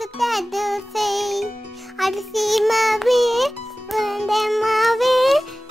ததுசை அரிசி மாவே உருண்டை மாவே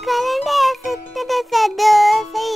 கலண்ட சுத்தத சதோசை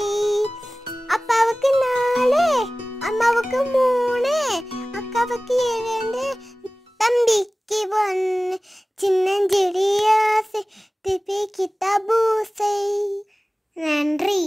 அப்பாவுக்கு நாலு அம்மாவுக்கு மூணு அக்காவுக்கு இரண்டு தம்பிக்கு ஒன்று சின்னஞ்சிறியாசை திருப்பி கிட்டாபூசை நன்றி.